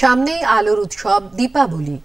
সামনেই আলোর উৎসব, দীপাবলি।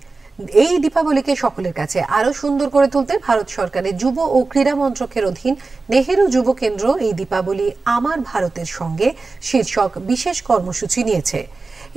এই দীপাবলিকে সকলের কাছে আরও সুন্দর করে তুলতে ভারত সরকারের যুব ও ক্রীড়া মন্ত্রকের অধীন নেহেরু যুব কেন্দ্র এই দীপাবলি আমার ভারতের সঙ্গে শীর্ষক বিশেষ কর্মসূচি নিয়েছে।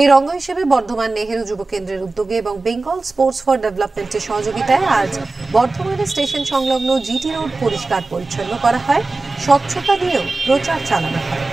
এর অঙ্গ হিসেবে বর্ধমান নেহেরু যুব কেন্দ্রের উদ্যোগে এবং বেঙ্গল স্পোর্টস ফর ডেভেলপমেন্টের সহযোগিতায় আজ বর্ধমানের স্টেশন সংলগ্ন জিটি রোড পরিষ্কার পরিচ্ছন্ন করা হয়। স্বচ্ছতা নিয়েও প্রচার চালানো হয়।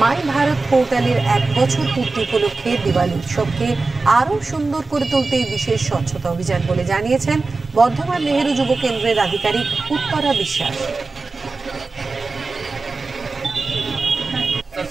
মাই ভারত পোর্টালের এক বছর পূর্তি উপলক্ষে দিওয়ালি উৎসবকে আরও সুন্দর করে তুলতে বিশেষ স্বচ্ছতা অভিযান বলে জানিয়েছেন বর্ধমান নেহেরু যুব কেন্দ্রের আধিকারিক উত্তরা বিশ্বাস।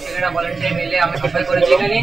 ছেলেরা মিলে আমরা সফল করেছি এখানে।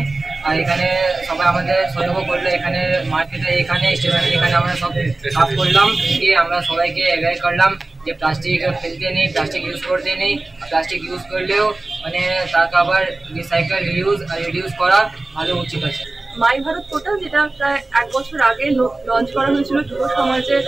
আর এখানে সবাই আমাদের সহযোগ করল, এখানে মার্কেটে এখানে, স্টেশনে এখানে আমরা সব সাফ করলাম গিয়ে আমরা সবাইকে অ্যাওয়ার করলাম যে প্লাস্টিক ফেলতে নেই প্লাস্টিক ইউজ করতে নেই। প্লাস্টিক ইউজ করলেও মানে তাকে আবার রিসাইকেল রিউজ আর রিডিউস করা ভালো উচিত আছে। মাই ভারত পোর্টাল যেটা প্রায় এক বছর আগে লঞ্চ করা হয়েছিল যুব সমাজের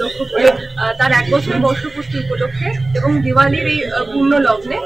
লক্ষ্য করে তার এক বছর বর্ষপূর্তি উপলক্ষে এবং দিওয়ালির এই পূর্ণ লগ্নে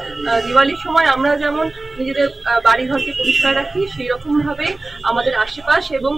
দিওয়ালির সময় আমরা যেমন নিজেদের বাড়িঘরকে পরিষ্কার রাখি সেই রকমভাবে আমাদের আশেপাশ এবং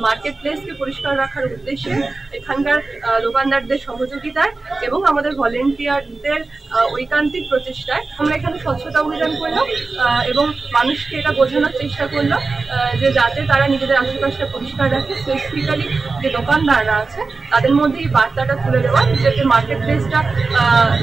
মার্কেট প্লেসকে পরিষ্কার রাখার উদ্দেশ্যে এখানকার দোকানদারদের সহযোগিতায় এবং আমাদের ভলেন্টিয়ারদের ঐকান্তিক প্রচেষ্টায় আমরা এখানে স্বচ্ছতা অভিযান করলাম এবং মানুষকে এটা বোঝানোর চেষ্টা করলাম যে যাতে তারা নিজেদের আশেপাশটা পরিষ্কার রাখে স্পেসিফিক্যালি যে দোকানদাররা আছে, তাদের মধ্যে এই বার্তাটা তুলে দেওয়া যাতে মার্কেট প্লেসটা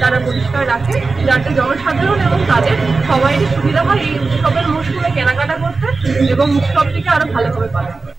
তারা পরিষ্কার রাখে, যাতে জনসাধারণ এবং তাদের সবাইরই সুবিধা হয় এই উৎসবের মৌসুমে কেনাকাটা করতে এবং উৎসবটিকে আরও ভালোভাবে করতে।